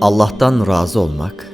Allah'tan razı olmak,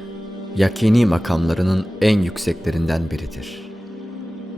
yakini makamlarının en yükseklerinden biridir.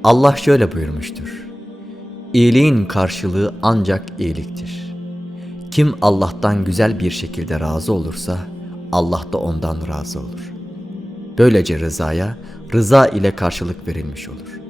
Allah şöyle buyurmuştur. İyiliğin karşılığı ancak iyiliktir. Kim Allah'tan güzel bir şekilde razı olursa, Allah da ondan razı olur. Böylece rızaya, rıza ile karşılık verilmiş olur.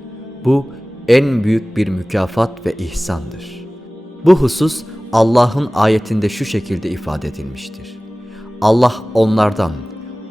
Bu en büyük bir mükafat ve ihsandır. Bu husus Allah'ın ayetinde şu şekilde ifade edilmiştir. Allah onlardan,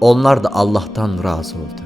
onlar da Allah'tan razı oldu.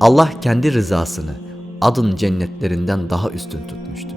Allah kendi rızasını adın cennetlerinden daha üstün tutmuştur.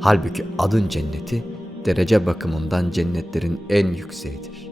Halbuki adın cenneti derece bakımından cennetlerin en yükseğidir.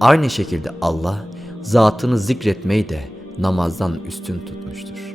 Aynı şekilde Allah zatını zikretmeyi de namazdan üstün tutmuştur.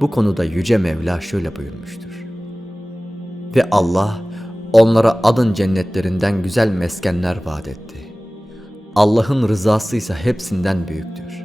Bu konuda Yüce Mevla şöyle buyurmuştur. Ve Allah onlara adın cennetlerinden güzel meskenler vaat etti. Allah'ın rızası ise hepsinden büyüktür.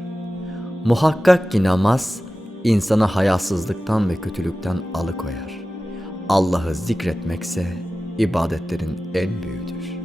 Muhakkak ki namaz insana hayasızlıktan ve kötülükten alıkoyar. Allah'ı zikretmekse ibadetlerin en büyüğüdür.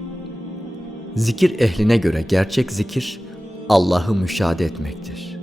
Zikir ehline göre gerçek zikir Allah'ı müşahede etmektir.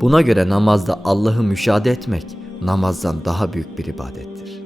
Buna göre namazda Allah'ı müşahede etmek namazdan daha büyük bir ibadettir.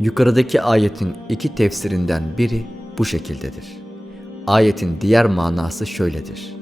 Yukarıdaki ayetin iki tefsirinden biri bu şekildedir. Ayetin diğer manası şöyledir.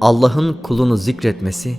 Allah'ın kulunu zikretmesi,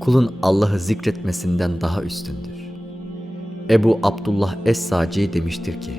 kulun Allah'ı zikretmesinden daha üstündür. Ebu Abdullah Es-Saci demiştir ki,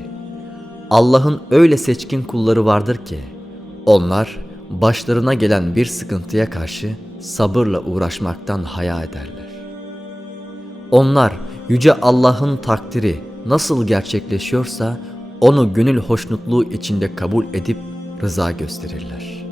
Allah'ın öyle seçkin kulları vardır ki, onlar başlarına gelen bir sıkıntıya karşı sabırla uğraşmaktan haya ederler. Onlar yüce Allah'ın takdiri nasıl gerçekleşiyorsa onu gönül hoşnutluğu içinde kabul edip rıza gösterirler.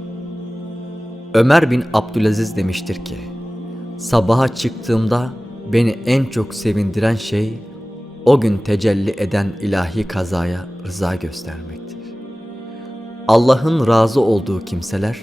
Ömer bin Abdülaziz demiştir ki, Sabaha çıktığımda beni en çok sevindiren şey o gün tecelli eden ilahi kazaya rıza göstermektir. Allah'ın razı olduğu kimseler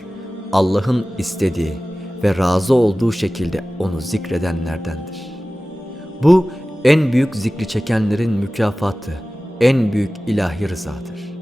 Allah'ın istediği ve razı olduğu şekilde onu zikredenlerdendir. Bu en büyük zikri çekenlerin mükafatı, en büyük ilahi rızadır.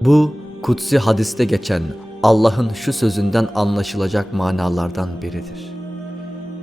Bu kutsi hadiste geçen Allah'ın şu sözünden anlaşılacak manalardan biridir.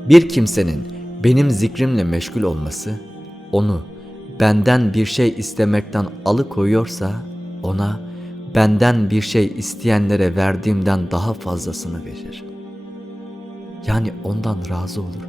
Bir kimsenin benim zikrimle meşgul olması, onu benden bir şey istemekten alıkoyuyorsa, ona benden bir şey isteyenlere verdiğimden daha fazlasını verir. Yani ondan razı olur.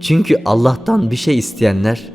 Çünkü Allah'tan bir şey isteyenler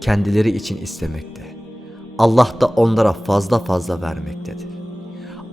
kendileri için istemekte. Allah da onlara fazla fazla vermektedir.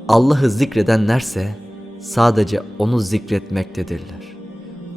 Allah'ı zikredenlerse sadece onu zikretmektedirler.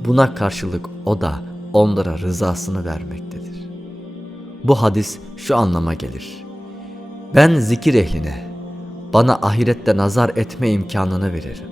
Buna karşılık o da onlara rızasını vermektedir. Bu hadis şu anlama gelir. Ben zikir ehline, bana ahirette nazar etme imkanını veririm.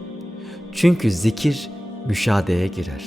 Çünkü zikir müşahedeye girer.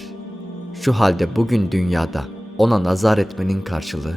Şu halde bugün dünyada ona nazar etmenin karşılığı,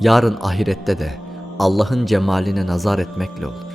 yarın ahirette de Allah'ın cemaline nazar etmekle olur.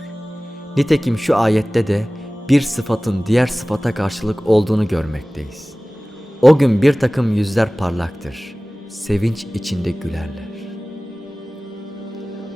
Nitekim şu ayette de bir sıfatın diğer sıfata karşılık olduğunu görmekteyiz. O gün bir takım yüzler parlaktır. Sevinç içinde gülerler.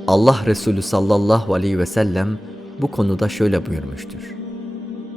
Allah Resulü sallallahu aleyhi ve sellem bu konuda şöyle buyurmuştur.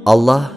Allah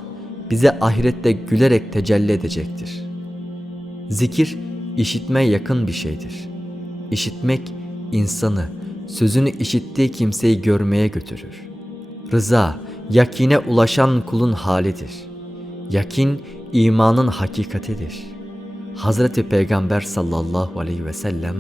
bize ahirette gülerek tecelli edecektir. Zikir işitmeye yakın bir şeydir. İşitmek insanı, sözünü işittiği kimseyi görmeye götürür. Rıza, yakine ulaşan kulun halidir. Yakin, imanın hakikatidir. Hazreti Peygamber sallallahu aleyhi ve sellem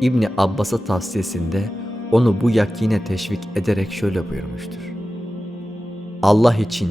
İbni Abbas'a tavsiyesinde onu bu yakine teşvik ederek şöyle buyurmuştur. Allah için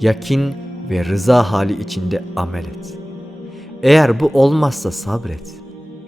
yakin ve rıza hali içinde amel et. Eğer bu olmazsa sabret.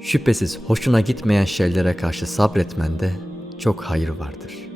Şüphesiz hoşuna gitmeyen şeylere karşı sabretmende çok hayır vardır.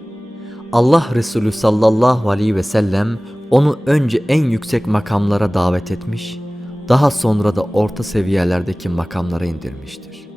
Allah Resulü sallallahu aleyhi ve sellem onu önce en yüksek makamlara davet etmiş, daha sonra da orta seviyelerdeki makamlara indirmiştir.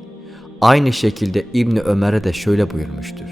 Aynı şekilde İbni Ömer'e de şöyle buyurmuştur.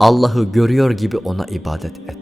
Allah'ı görüyor gibi ona ibadet et.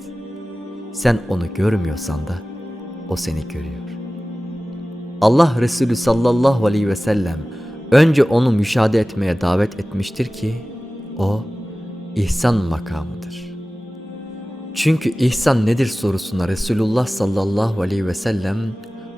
Sen onu görmüyorsan da o seni görüyor. Allah Resulü sallallahu aleyhi ve sellem önce onu müşahede etmeye davet etmiştir ki o ihsan makamıdır. Çünkü ihsan nedir sorusuna Resulullah sallallahu aleyhi ve sellem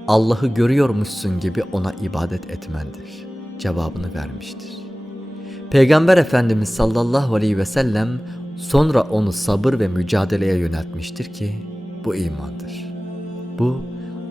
Allah'ı görüyormuşsun gibi ona ibadet etmendir cevabını vermiştir. Peygamber Efendimiz sallallahu aleyhi ve sellem sonra onu sabır ve mücadeleye yöneltmiştir ki bu imandır. Bu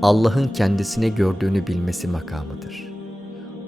Allah'ın kendisine gördüğünü bilmesi makamıdır.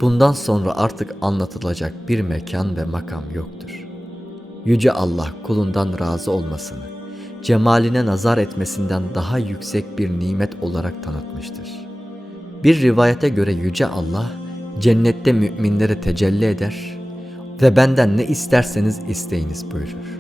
Bundan sonra artık anlatılacak bir mekan ve makam yoktur. Yüce Allah kulundan razı olmasını, cemaline nazar etmesinden daha yüksek bir nimet olarak tanıtmıştır. Bir rivayete göre Yüce Allah cennette müminlere tecelli eder ve benden ne isterseniz isteyiniz buyurur.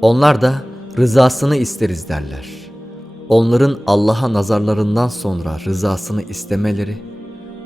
Onlar da rızasını isteriz derler. Onların Allah'a nazarlarından sonra rızasını istemeleri,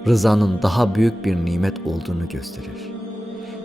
rızanın daha büyük bir nimet olduğunu gösterir.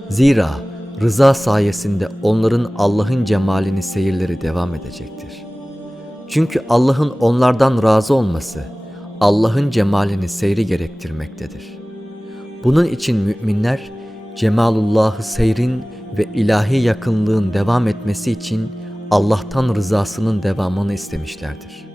Zira rıza sayesinde onların Allah'ın cemalini seyirleri devam edecektir. Çünkü Allah'ın onlardan razı olması, Allah'ın cemalini seyri gerektirmektedir. Bunun için müminler, Cemalullah'ı seyrin ve ilahi yakınlığın devam etmesi için Allah'tan rızasının devamını istemişlerdir.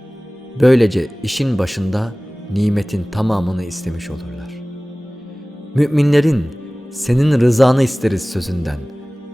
Böylece işin başında nimetin tamamını istemiş olurlar. Müminlerin senin rızanı isteriz sözünden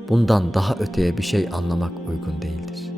bundan daha öteye bir şey anlamak uygun değildir.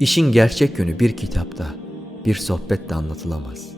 İşin gerçek yönü bir kitapta, bir sohbette anlatılamaz.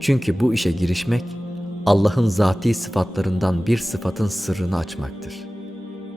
Çünkü bu işe girişmek Allah'ın zati sıfatlarından bir sıfatın sırrını açmaktır.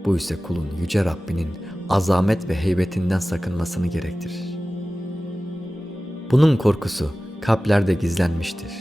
Bu ise kulun yüce Rabbinin azamet ve heybetinden sakınmasını gerektirir. Bunun korkusu kalplerde gizlenmiştir.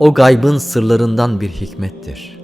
O gaybın sırlarından bir hikmettir.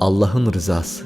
Allah'ın rızası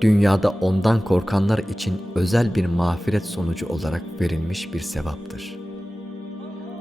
dünyada ondan korkanlar için özel bir mağfiret sonucu olarak verilmiş bir sevaptır.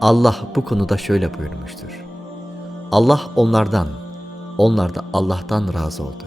Allah bu konuda şöyle buyurmuştur. Allah onlardan, onlar da Allah'tan razı oldu.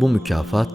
Bu mükafat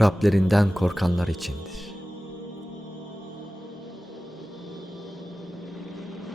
Rablerinden korkanlar içindir.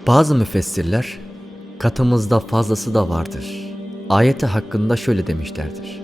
Bazı müfessirler katımızda fazlası da vardır. Ayeti hakkında şöyle demişlerdir.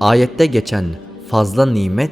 Ayette geçen fazla nimet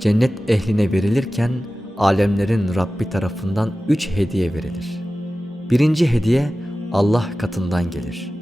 cennet ehline verilirken alemlerin Rabbi tarafından üç hediye verilir. Birinci hediye Allah katından gelir.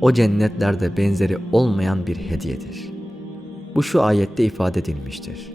O cennetlerde benzeri olmayan bir hediyedir. Bu şu ayette ifade edilmiştir.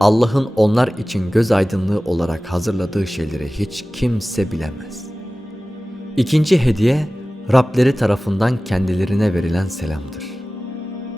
Allah'ın onlar için göz aydınlığı olarak hazırladığı şeyleri hiç kimse bilemez. İkinci hediye Rableri tarafından kendilerine verilen selamdır.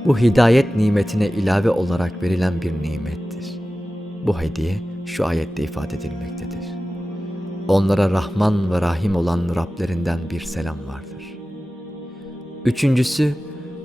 Bu hidayet nimetine ilave olarak verilen bir nimettir. Bu hediye şu ayette ifade edilmektedir. Onlara Rahman ve Rahim olan Rablerinden bir selam vardır. Üçüncüsü,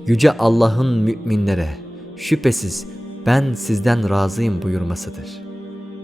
Yüce Allah'ın müminlere şüphesiz ben sizden razıyım buyurmasıdır.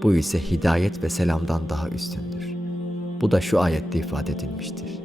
Bu ise hidayet ve selamdan daha üstündür. Bu da şu ayette ifade edilmiştir.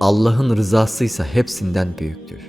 Allah'ın rızası ise hepsinden büyüktür.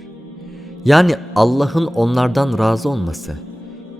Yani Allah'ın onlardan razı olması,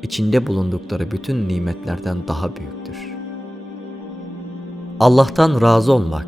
içinde bulundukları bütün nimetlerden daha büyüktür. Allah'tan razı olmak,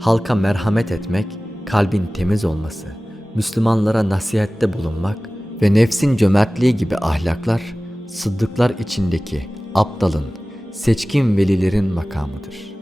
halka merhamet etmek, kalbin temiz olması, Müslümanlara nasihatte bulunmak ve nefsin cömertliği gibi ahlaklar, sıddıklar içindeki aptalın, seçkin velilerin makamıdır.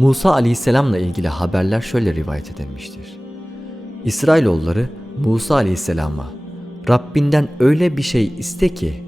Musa aleyhisselamla ilgili haberler şöyle rivayet edilmiştir. İsrailoğulları Musa aleyhisselama Rabbinden öyle bir şey iste ki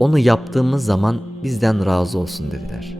onu yaptığımız zaman bizden razı olsun dediler.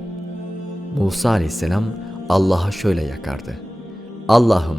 Musa aleyhisselam Allah'a şöyle yakardı. Allah'ım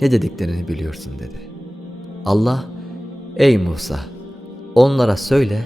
ne dediklerini biliyorsun dedi. Allah ey Musa onlara söyle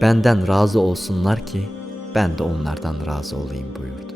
benden razı olsunlar ki ben de onlardan razı olayım buyurdu.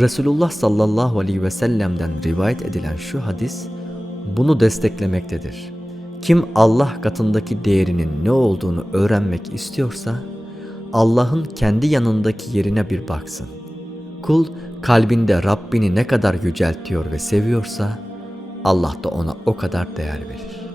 Resulullah sallallahu aleyhi ve sellem'den rivayet edilen şu hadis bunu desteklemektedir. Kim Allah katındaki değerinin ne olduğunu öğrenmek istiyorsa Allah'ın kendi yanındaki yerine bir baksın. Kul kalbinde Rabbini ne kadar yüceltiyor ve seviyorsa Allah da ona o kadar değer verir.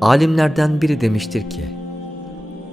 Alimlerden biri demiştir ki,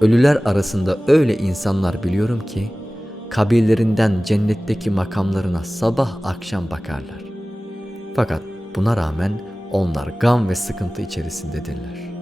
Ölüler arasında öyle insanlar biliyorum ki, kabirlerinden cennetteki makamlarına sabah akşam bakarlar. Fakat buna rağmen onlar gam ve sıkıntı içerisindedirler.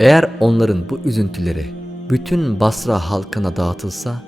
Eğer onların bu üzüntüleri bütün Basra halkına dağıtılsa,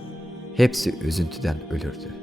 hepsi üzüntüden ölürdü.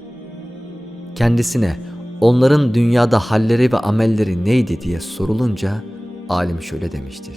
Kendisine onların dünyada halleri ve amelleri neydi diye sorulunca alim şöyle demiştir.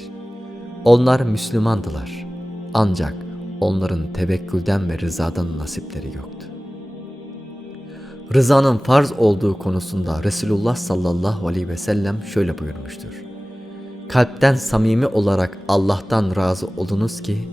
Onlar Müslümandılar ancak onların tevekkülden ve rızadan nasipleri yoktu. Rızanın farz olduğu konusunda Resulullah sallallahu aleyhi ve sellem şöyle buyurmuştur. Kalpten samimi olarak Allah'tan razı olunuz ki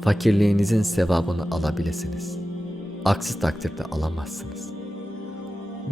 fakirliğinizin sevabını alabilirsiniz. Aksi takdirde alamazsınız.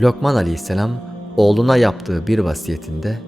Lokman aleyhisselam oğluna yaptığı bir vasiyetinde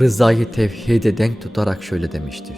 rızayı tevhide denk tutarak şöyle demiştir.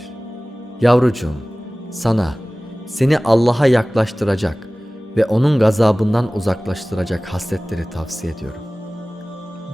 Yavrucuğum sana seni Allah'a yaklaştıracak ve onun gazabından uzaklaştıracak hasletleri tavsiye ediyorum.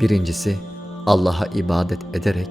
Birincisi Allah'a ibadet ederek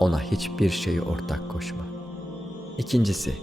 ona hiçbir şeyi ortak koşma. İkincisi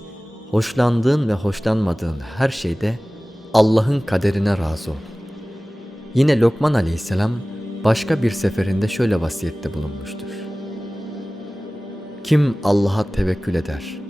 hoşlandığın ve hoşlanmadığın her şeyde Allah'ın kaderine razı ol. Yine Lokman aleyhisselam başka bir seferinde şöyle vasiyette bulunmuştur. Kim Allah'a tevekkül eder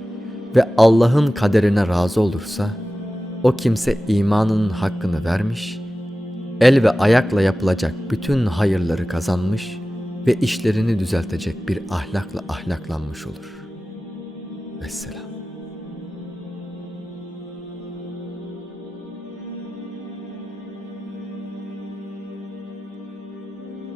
ve Allah'ın kaderine razı olursa o kimse imanının hakkını vermiş, el ve ayakla yapılacak bütün hayırları kazanmış ve işlerini düzeltecek bir ahlakla ahlaklanmış olur. Vesselam.